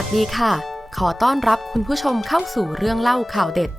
วัสดีค่ะ ขอต้อนรับคุณผู้ชมเข้าสู่เรื่องเล่าข่าวเด็ด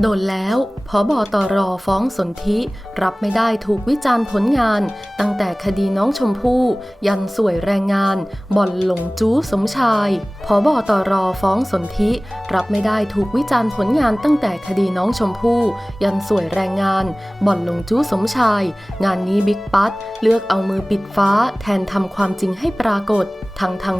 โดนแล้วพอบอตรฟ้องสนธิ รับไม่ได้ถูกวิจารณ์ผลงาน ตั้งแต่คดีน้องชมพู่ ยันสวยแรงงาน บ่อนหลงจู้สมชายพอบอตรฟ้องสนธิ รับไม่ได้ถูกวิจารณ์ผลงานตั้งแต่คดีน้องชมพู่ ยันสวยแรงงาน บ่อนหลงจู้สมชาย งานนี้บิ๊กปั๊ดเลือกเอามือปิดฟ้า แทนทำความจริงให้ปรากฏทั้งทั้ง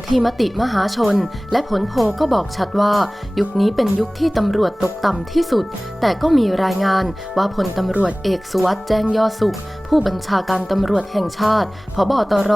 ที่มติมหาชน และผลโพก็บอกชัดว่า ยุคนี้เป็นยุคที่ตำรวจตกต่ำที่สุด แต่ก็มีรายงานว่าพลตำรวจเอกสุวัสด์แจ้งยอดสุข ผู้บัญชาการตำรวจแห่งชาติพบตร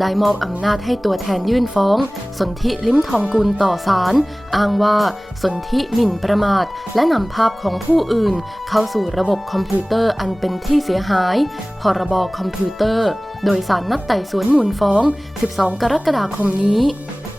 ได้มอบอำนาจให้ตัวแทนยื่นฟ้อง สนธิลิ้มทองกุลต่อศาลอ้างว่าสนธิหมิ่นประมาท และนำภาพของผู้อื่น เข้าสู่ระบบคอมพิวเตอร์อันเป็นที่เสียหาย พรบคอมพิวเตอร์ โดยสารนัดไต่สวนมูลฟ้อง 12 กรกฎาคมนี้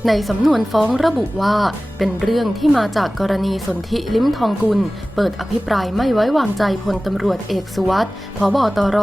ในสำนวนฟ้องระบุว่าเป็นเรื่องที่มาจากกรณีสนธิลิ้มทองกุล เปิดอภิปรายไม่ไว้วางใจพลตำรวจเอกสุวัสด์พบตร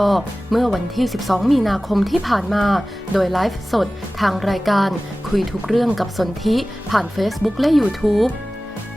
เมื่อวันที่ 12 มีนาคมที่ผ่านมา โดยไลฟ์สดทางรายการคุยทุกเรื่องกับสนธิผ่าน Facebook และ YouTube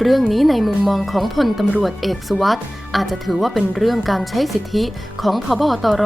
เรื่องนี้ในมุมมองของพลตำรวจเอกสุวัสด์อาจจะถือว่าเป็นเรื่องการใช้สิทธิของพบตร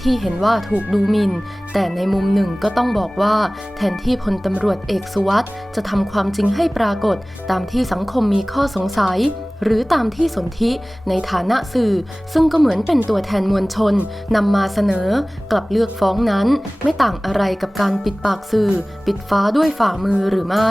ที่เห็นว่าถูกดูหมิน่น แต่ในมุมหนึ่งก็ต้องบอกว่า แทนที่พลตำรวจเอกสุวัสด์จะทำความจริงให้ปรากฏตามที่สังคมมีข้อสงสัย หรือตามที่สนธิในฐานะสื่อ ซึ่งก็เหมือนเป็นตัวแทนมวลชนนำมาเสนอ กลับเลือกฟ้องนั้น ไม่ต่างอะไรกับการปิดปากสื่อ ปิดฟ้าด้วยฝ่ามือหรือไม่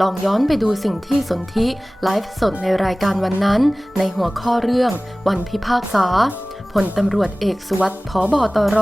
ลองย้อนไปดูสิ่งที่สนธิไลฟ์สดในรายการวันนั้น ในหัวข้อเรื่อง วันพิพากษาพลตำรวจเอกสุวัสด์ผบตร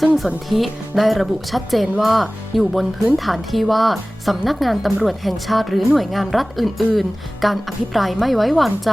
ซึ่งสนธิได้ระบุชัดเจนว่าอยู่บนพื้นฐานที่ว่า สำนักงานตำรวจแห่งชาติหรือหน่วยงานรัฐอื่น ๆ การอภิปรายไม่ไว้วางใจ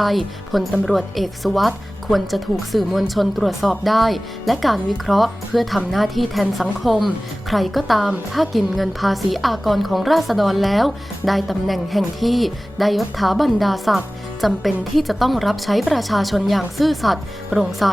พลตำรวจเอกสุวัสด์ควรจะถูกสื่อมวลชนตรวจสอบได้ และการวิเคราะห์เพื่อทำหน้าที่แทนสังคม ใครก็ตามถ้ากินเงินภาษีอากรของราษฎรแล้ว ได้ตำแหน่งแห่งที่ได้ยศถาบรรดาศักดิ์จำเป็นที่จะต้องรับใช้ประชาชนอย่างซื่อสัตย์โปร่งใส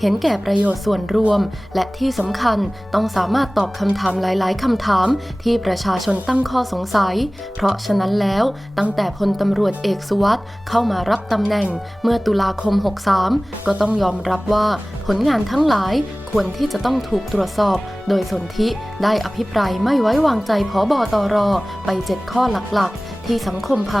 เห็นแก่ประโยชน์ส่วนรวม และที่สำคัญต้องสามารถตอบคำถามหลาย ๆคำถามที่ประชาชนตั้งข้อสงสัย เพราะฉะนั้นแล้วตั้งแต่พลตำรวจเอกสุวัสด์เข้ามารับตำแหน่งเมื่อตุลาคม 63 ก็ต้องยอมรับว่าผลงานทั้งหลายควรที่จะต้องถูกตรวจสอบ โดยสนธิได้อภิปรายไม่ไว้วางใจผอบอตรไป7ข้อหลักๆ ที่สังคมพา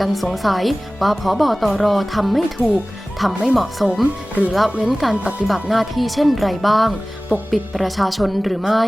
กันสงสัย ว่าผอบอตรทำไม่ถูกทำไม่เหมาะสม หรือละเว้นการปฏิบัติหน้าที่เช่นไรบ้าง ปกปิดประชาชนหรือไม่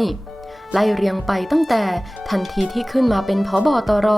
ไล่เรียงไปตั้งแต่ทันทีที่ขึ้นมาเป็นพบตร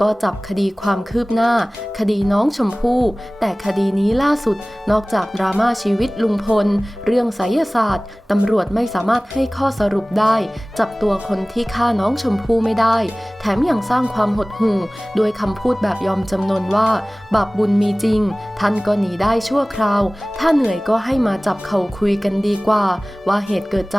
ก็จับคดีความคืบหน้า คดีน้องชมพู่ แต่คดีนี้ล่าสุดนอกจากดราม่าชีวิตลุงพล เรื่องไสยศาสตร์ตำรวจไม่สามารถให้ข้อสรุปได้ จับตัวคนที่ฆ่าน้องชมพู่ไม่ได้ แถมยังสร้างความหดหู่ด้วยคำพูดแบบยอมจำนนว่า บาปบุญมีจริง ท่านก็หนีได้ชั่วคราว ถ้าเหนื่อยก็ให้มาจับเขาคุยกันดีกว่า ว่าเหตุเกิดจ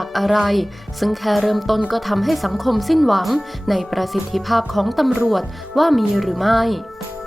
ากอะไร ซึ่งแค่เริ่มต้นก็ก็ทำให้สังคมสิ้นหวังในประสิทธิภาพของตำรวจว่ามีหรือไม่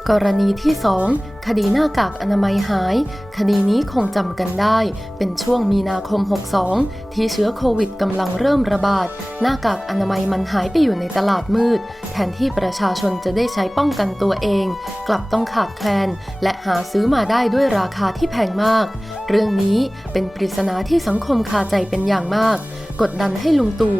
กรณีที่ 2 คดีหน้ากากอนามัยหาย คดีนี้คงจำกันได้ เป็นช่วงมีนาคม 62 ที่เชื้อโควิดกำลังเริ่มระบาด หน้ากากอนามัยมันหายไปอยู่ในตลาดมืด แทนที่ประชาชนจะได้ใช้ป้องกันตัวเอง กลับต้องขาดแคลน และหาซื้อมาได้ด้วยราคาที่แพงมาก เรื่องนี้เป็นปริศนาที่สังคมคาใจเป็นอย่างมาก กดดันให้ลุงตู่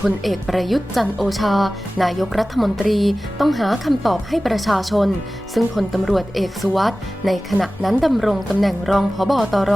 พลเอกประยุทธ์จันโอชา นายกรัฐมนตรีต้องหาคำตอบให้ประชาชน ซึ่งพลตำรวจเอกสุวัสด์ในขณะนั้นดำรงตำแหน่งรองผบตร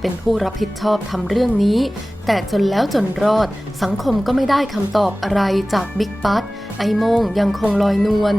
เป็นผู้รับผิดชอบทำเรื่องนี้ แต่จนแล้วจนรอด สังคมก็ไม่ได้คำตอบอะไรจากบิ๊กปั๊ดไอโมงยังคงลอยนวล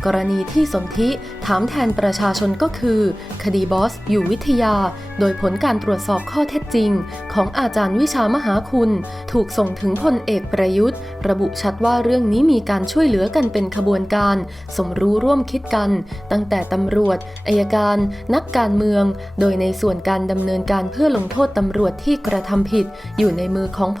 กรณีที่สนธิถามแทนประชาชนก็คือ คดีบอส อยู่วิทยา โดยผลการตรวจสอบข้อเท็จจริง ของอาจารย์วิชามหาคุณ ถูกส่งถึงพลเอกประยุทธ์ ระบุชัดว่าเรื่องนี้มีการช่วยเหลือกันเป็นขบวนการ สมรู้ร่วมคิดกัน ตั้งแต่ตำรวจอายการ นักการเมือง โดยในส่วนการดำเนินการเพื่อลงโทษตำรวจที่กระทำผิด อยู่ในมือของพ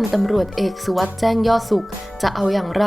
ลตำรวจเอกสุวัสด์แจ้งยอดสุข จะเอาอย่างไร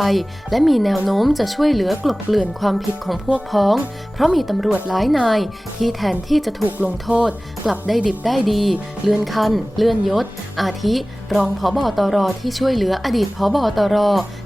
และมีแนวโน้มจะช่วยเหลือกลบเกลื่อนความผิดของพวกพ้อง เพราะมีตำรวจหลายนาย ที่แทนที่จะถูกลงโทษ กลับได้ดิบได้ดี เลื่อนขั้น เลื่อนยศ อาทิ รองผอบอตรที่ช่วยเหลืออดีตผอบอตร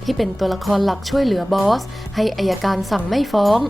ที่เป็นตัวละครหลักช่วยเหลือบอส ให้อายการสั่งไม่ฟ้อง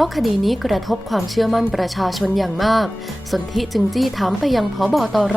พราะคดีนี้กระทบความเชื่อมั่นประชาชนอย่างมาก สนธิจึงจี้ถามไปยังพบตร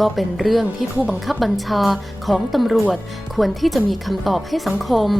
ก็เป็นเรื่องที่ผู้บังคับบัญชาของตำรวจ ควรที่จะมีคำตอบให้สังคม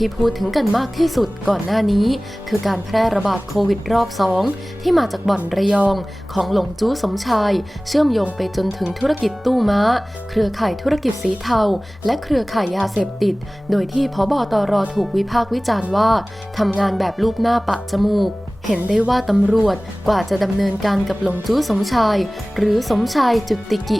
ที่พูดถึงกันมากที่สุดก่อนหน้านี้ คือการแพร่ระบาดโควิดรอบ2ที่มาจากบ่อนระยองของหลงจู้สมชาย เชื่อมโยงไปจนถึงธุรกิจตู้ม้า เครือข่ายธุรกิจสีเทา และเครือข่ายยาเสพติด โดยที่พบตรถูกวิพากษ์วิจารณ์ว่าทำงานแบบรูปหน้าปะจมูก เห็นได้ว่าตำรวจกว่าจะดำเนินการกับหลงจู้สมชาย หรือสมชายจุติกิ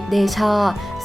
เดชา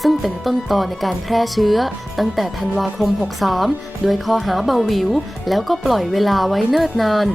ซึ่งเป็นต้นต่อในการแพร่เชื้อ ตั้งแต่ธันวาคม 63 ด้วยข้อหาเบาหวิว แล้วก็ปล่อยเวลาไว้เนิ่นนาน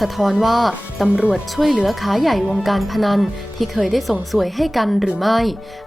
สะท้อนว่าตำรวจช่วยเหลือขาใหญ่วงการพนัน ที่เคยได้ส่งสวยให้กันหรือไม่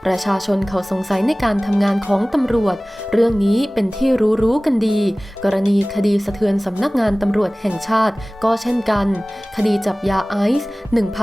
ประชาชนเขาสงสัยในการทำงานของตำรวจ เรื่องนี้เป็นที่รู้รู้ๆกันดี กรณีคดีสะเทือนสำนักงานตำรวจแห่งชาติ ก็เช่นกัน คดีจับยาไอซ์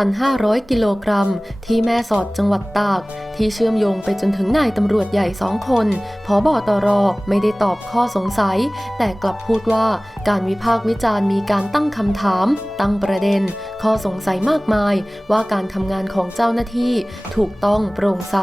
1,500 กิโลกรัม ที่แม่สอดจังหวัดตาก ที่เชื่อมโยงไปจนถึงนายตำรวจใหญ่สองคนพบตรไม่ได้ตอบข้อสงสัย แต่กลับพูดว่าการวิพากษ์วิจารณ์มีการตั้งคำถาม ตั้งประเด็น ข้อสงสัยมากมายว่าการทำงานของเจ้าหน้าที่ ถูกต้องโปร่งใส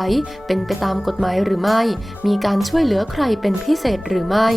เป็นไปตามกฎหมายหรือไม่ มีการช่วยเหลือใครเป็นพิเศษหรือไม่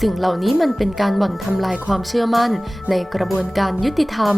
สิ่งเหล่านี้มันเป็นการบ่อนทำลายความเชื่อมั่น ในกระบวนการยุติธรรม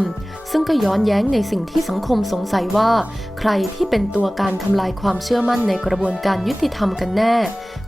ซึ่งก็ย้อนแย้งในสิ่งที่สังคมสงสัยว่า ใครที่เป็นตัวการทำลายความเชื่อมั่นในกระบวนการยุติธรรมกันแน่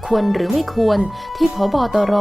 ควรหรือไม่ควรที่พบตร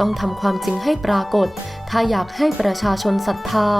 ต้องทำความจริงให้ปรากฏ ถ้าอยากให้ประชาชนศรัทธา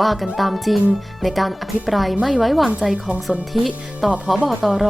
ว่ากันตามจริงในการอภิปรายไม่ไว้วางใจของสนธิต่อพบตร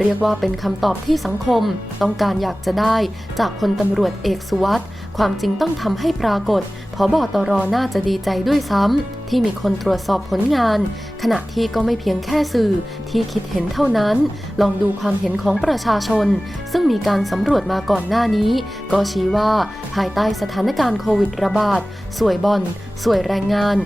เรียกว่าเป็นคำตอบที่สังคม ต้องการอยากจะได้จากพลตำรวจเอกสุวัสด์ความจริงต้องทำให้ปรากฏพบตรน่าจะดีใจด้วยซ้ำที่มีคนตรวจสอบผลงาน ขณะที่ก็ไม่เพียงแค่สื่อที่คิดเห็นเท่านั้น ลองดูความเห็นของประชาชน ซึ่งมีการสำรวจมาก่อนหน้านี้ ก็ชี้ว่าภายใต้สถานการณ์โควิดระบาดสวยบอนสวยแรงงาน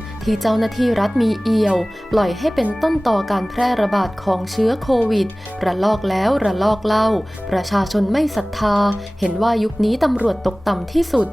ที่เจ้าหน้าที่รัฐมีเอี่ยว ปล่อยให้เป็นต้นต่อการแพร่ระบาดของเชื้อโควิดระลอกแล้วระลอกเล่า ประชาชนไม่ศรัทธา เห็นว่ายุคนี้ตำรวจตกต่ำที่สุด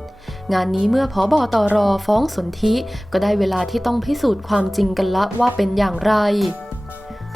งานนี้เมื่อพอบอตรฟ้องสนธิก็ได้เวลาที่ต้องพิสูจน์ความจริงกันละว่าเป็นอย่างไร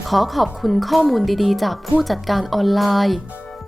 ขอขอบคุณข้อมูลดีๆ จากผู้จัดการออนไลน์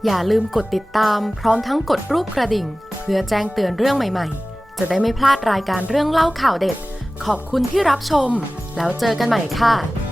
อย่าลืมกดติดตาม พร้อมทั้งกดรูปกระดิ่ง เพื่อแจ้งเตือนเรื่องใหม่ๆ จะได้ไม่พลาดรายการเรื่องเล่าข่าวเด็ด ขอบคุณที่รับชม แล้วเจอกันใหม่ค่ะ